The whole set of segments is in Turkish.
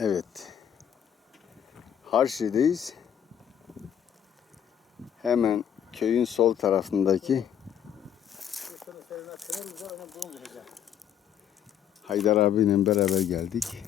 Evet. Harşi'deyiz. Hemen köyün sol tarafındaki Haydar abiyle beraber geldik.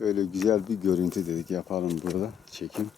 Böyle güzel bir görüntü dedik yapalım burada çekim.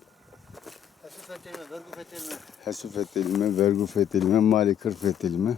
Hesu fethedilme, vergu fethedilme, mali kır fethedilme.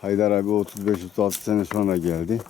Haydar abi 35-36 sene sonra geldi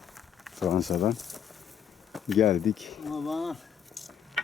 Fransa'dan. Geldik. Ama bana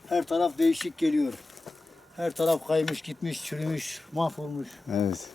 her taraf değişik geliyor. Her taraf kaymış, gitmiş, çürümüş, mahvolmuş. Evet.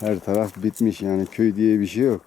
Her taraf bitmiş yani köy diye bir şey yok.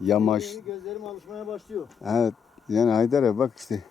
Yamaç. Gözlerim alışmaya başlıyor. Evet. Yani Haydar abi bak işte.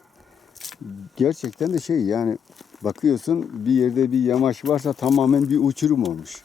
Gerçekten de şey yani bakıyorsun bir yerde bir yamaç varsa tamamen bir uçurum olmuş.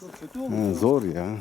Çok kötü He, olmuş. zor ya.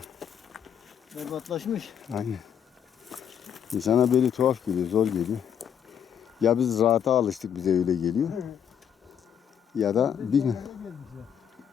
Berbatlaşmış. Aynen. İnsana böyle tuhaf geliyor, zor geliyor. Ya biz rahata alıştık bize öyle geliyor. Ya da bir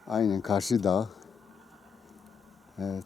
aynen karşı dağ. Evet.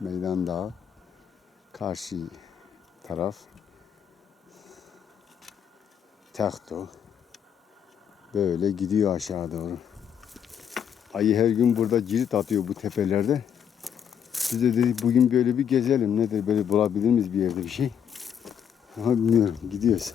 Meydan dağı. Karşı taraf. Tahto. Böyle gidiyor aşağı doğru. Ayı her gün burada cirit atıyor bu tepelerde. Biz de dedik bugün böyle bir gezelim. Nedir böyle bulabilir miyiz bir yerde bir şey? Ama bilmiyorum. Gidiyoruz.